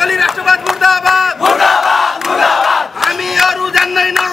বাঙালি রাষ্ট্রবাদ মুর্দাবাদ। মুর্দাবাদ মুর্দাবাদ। আমি আর জানাই না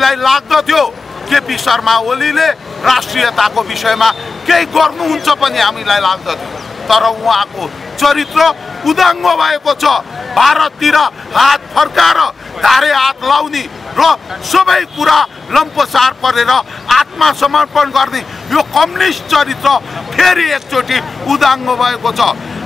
हामीलाई लाग्दथ्यो केपी शर्मा ओलीले राष्ट्रियताको विषयमा केही गर्नुहुन्छ पनि हामीलाई लाग्दथ्यो। तर उहाँको चरित्र उदाङ्ग भएको छ। भारततिर हात फर्काएर धारे हात लाउने र सबै कुरा लम्पसार परेर आत्मसमर्पण गर्ने यो कम्युनिस्ट चरित्र फेरि एकचोटि उदाङ्ग भएको छ।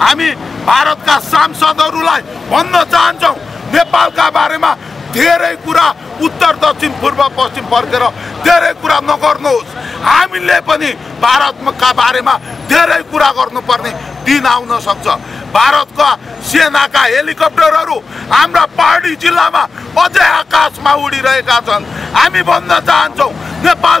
हामी भारतका सांसदहरूलाई भन्न चाहन्छौँ। नेपालका बारेमा धेरै कुरा उत्तर दक्षिण पूर्व पश्चिम फर्केर धेरै कुरा नगर्नुहोस्। हामीले पनि भारतका बारेमा धेरै कुरा गर्नुपर्ने दिन आउन सक्छ। भारतका सेनाका हेलिकप्टरहरू हाम्रा पहाडी जिल्लामा अझै आकाशमा उडिरहेका छन्। हामी भन्न चाहन्छौँ नेपाल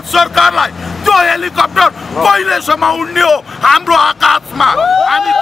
सरकारलाई त्यो हेलिकप्टर कहिलेसम्म उड्ने हो हाम्रो आकाशमा? हामी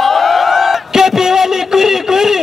केपी ओली कुरी कुरी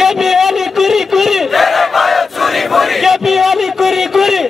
केपी ओली कुरी कुरी केपी ओली कुरी कुरी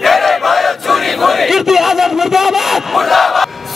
कीर्ति आजाद मुर्दाबाद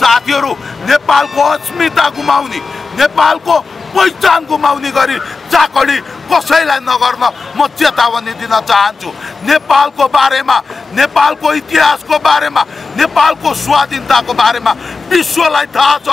साथीहरू नेपालको अस्मिता गुमाउने नेपालको पहिचान गुमाउने गरी चाकडी कसैलाई नगर्न म चेतावनी दिन चाहन्छु। नेपालको बारेमा नेपालको इतिहासको बारेमा नेपालको स्वाधीनताको बारेमा विश्वलाई थाहा छ।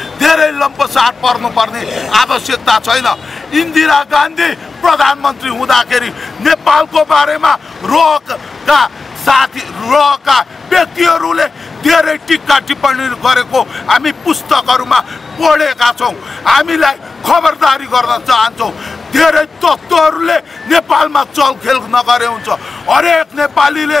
धेरै लम्पसार पर्नुपर्ने आवश्यकता छैन। इन्दिरा गान्धी प्रधानमन्त्री हुँदाखेरि नेपालको बारेमा रोका साथी रहका व्यक्तिहरूले धेरै टिक्का टिप्पणी गरेको हामी पुस्तकहरूमा पढेका छौँ। हामीलाई खबरदारी गर्न चाहन्छौँ। धेरै तत्त्वहरूले नेपालमा चलखेल नगरे हुन्छ। हरेक नेपालीले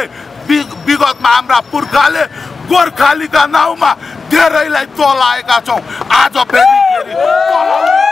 विगतमा हाम्रा पुर्खाले गोर्खालीका नाउँमा धेरैलाई तलाएका छौँ। आज फेरि फेरि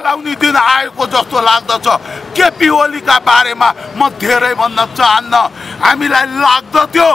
चलाउने दिन आएको जस्तो लाग्दछ। केपी ओलीका बारेमा म धेरै भन्न चाहन्न। हामीलाई लाग्दथ्यो।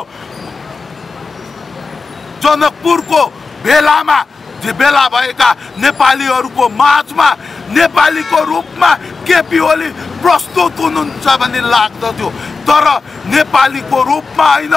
जनकपुरको भेलामा भेला भएका नेपालीहरूको माझमा नेपालीको रूपमा केपी ओली प्रस्तुत हुनुहुन्छ भन्ने लाग्दथ्यो। तर नेपालीको रूपमा होइन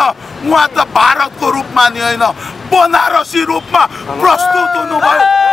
उहाँ त भारतको रूपमा नि होइन बनारसी रूपमा प्रस्तुत हुनुभयो।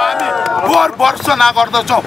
हामी घोर भर्सना गर्दछौँ।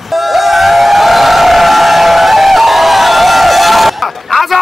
आज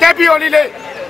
केपी ओलीले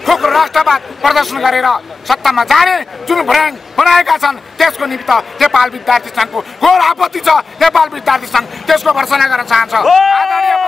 खोक राष्ट्रवाद प्रदर्शन गरेर सत्तामा जाने जुन भ्याङ बनाएका छन् त्यसको निमित्त नेपाल विद्यार्थी सङ्घको घोर आपत्ति छ। नेपाल विद्यार्थी सङ्घ त्यसको भर्सना गर्न चाहन्छ।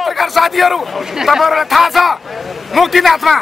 पत्रकार साथीहरू तपाईँहरूलाई थाहा छ मुक्तिनाथमा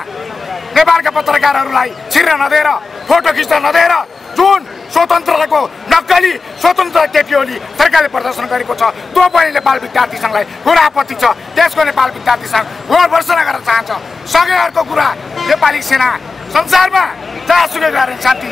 नेपालका पत्रकारहरूलाई छिर्न नदिएर फोटो खिच्न नदिएर जुन स्वतन्त्रताको नक्कली स्वतन्त्र केपी ओली सरकारले प्रदर्शन गरेको छ त्यो पनि नेपाल विद्यार्थी सङ्घलाई घोर आपत्ति छ। त्यसको नेपाल विद्यार्थी सङ्घ घोर भर्सना गर्न चाहन्छ। सँगै अर्को कुरा नेपाली सेना संसारमा जहाँसुकै गएर शान्ति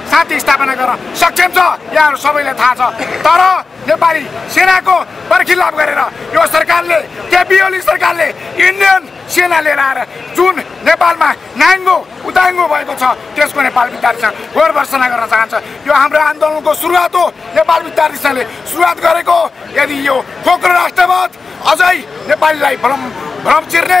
शान्ति स्थापना गर्न सक्षम छ यहाँहरू सबैलाई थाहा छ। तर नेपाली सेनाको बर्खिलाप गरेर यो सरकारले केपी ओली सरकारले इन्डियन सेना लिएर आएर जुन नेपालमा नाङ्गो उदाङ्गो भएको छ त्यसको नेपाल विद्यार्थी सङ्घ घोर भर्सना गर्न चाहन्छ। यो हाम्रो आन्दोलनको सुरुवात हो। नेपाल विद्यार्थी सङ्घले सुरुवात गरेको यदि यो खोक्रो राष्ट्रवाद अझै नेपालीलाई भ्रम भ्रम चिर्ने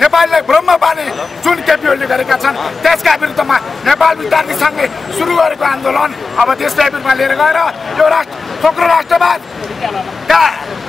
नेपालीलाई भ्रममा पार्ने जुन केपी ओलीले गरेका छन्। त्यसका विरुद्धमा नेपाल विद्यार्थी सङ्घले सुरु गरेको आन्दोलन अब देशव्यापी रूपमा लिएर गएर यो राष्ट्र खोक्रो राष्ट्रवादका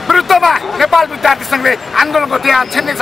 विरुद्धमा नेपाल विद्यार्थी सङ्घले आन्दोलनको त्यहाँ छिन्नेछ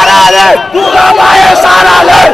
सरकार मुर्दाबाद सरकार।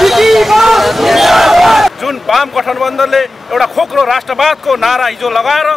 जुन वाम गठबन्धनले एउटा खोक्रो राष्ट्रवादको नारा हिजो लगाएर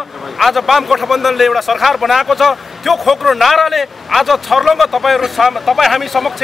आज वाम गठबन्धनले एउटा सरकार बनाएको छ। त्यो खोक्रो नाराले आज छर्लङ्ग तपाईँहरू तपाईँ हामी समक्ष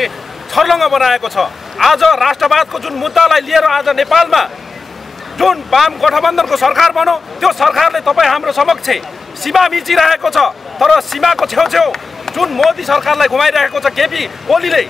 छर्लङ्ग बनाएको छ। आज राष्ट्रवादको जुन मुद्दालाई लिएर आज नेपालमा जुन वाम गठबन्धनको सरकार बन्यो त्यो सरकारले तपाईँ हाम्रो समक्ष सीमा मिचिरहेको छ। तर सीमाको छेउछेउ जुन मोदी सरकारलाई घुमाइरहेको छ केपी ओलीले